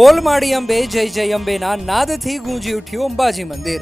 બોલ માડી અંબે, જય જય અંબેના નાદથી ગુંજી ઉઠ્યું અંબાજી મંદિર.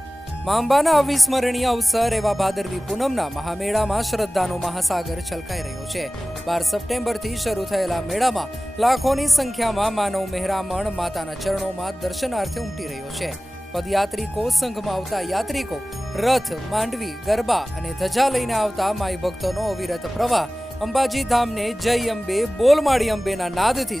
મા અંબાના અવિસ્મરણીય અવસર એવા ભાદરવી પૂનમના મહામેળામાં શ્રદ્ધાનો મહાસાગર છલકાઈ રહ્યો છે. બાર સપ્ટેમ્બરથી શરૂ થયેલા મેળામાં લાખોની સંખ્યામાં માનવ મહેરામણ માતાના ચરણોમાં દર્શનાર્થે ઉમટી રહ્યો છે. પદયાત્રિકો સંઘમાં આવતા યાત્રિકો રથ, માંડવી, ગરબા અને ધજા લઈને આવતા માઈ ભક્તોનો અવિરત પ્રવાહ અંબાજી ધામને જય અંબે, બોલમાળી અંબેના નાદથી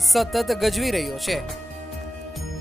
સતત ગજવી રહ્યો છે.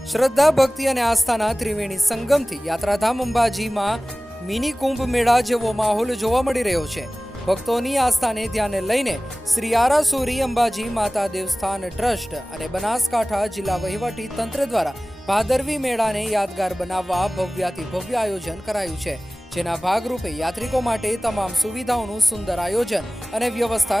શ્રદ્ધા, ભક્તિ અને આસ્થાના ત્રિવેણી સંગમથી યાત્રાધામ અંબાજીમાં મિની કુંભ મેળા જેવો માહોલ જોવા મળી રહ્યો છે. ભક્તોની આસ્થાને ધ્યાને લઈને શ્રી આરાસુરી અંબાજી માતા દેવસ્થાન ટ્રસ્ટ અને બનાસકાંઠા જિલ્લા વહીવટી તંત્ર દ્વારા ભાદરવી મેળાને યાદગાર બનાવવા ભવ્યાથી ભવ્ય આયોજન કરાયું છે. જેના ભાગરૂપે યાત્રિકો માટે તમામ સુવિધાઓનું સુંદર આયોજન અને વ્યવસ્થા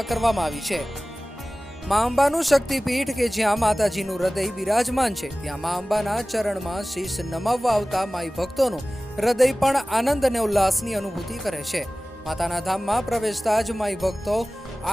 કરવામાં આવી છે. મા અંબાનું શક્તિપીઠ કે જ્યાં માતાજીનું હૃદય બિરાજમાન છે, ત્યાં મા અંબાના ચરણમાં શીશ નમાવવા આવતા માઈ ભક્તોનું હૃદય પણ આનંદ અને ઉલ્લાસની અનુભૂતિ કરે છે. માતાના ધામમાં પ્રવેશતા જ માઈ ભક્તો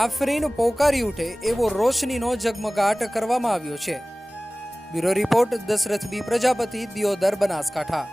આફરીન પોકારી ઉઠે એવો રોશનીનો ઝગમગાટ કરવામાં આવ્યો છે. Bureau report Dashrath B Prajapati Deodar Banaskantha.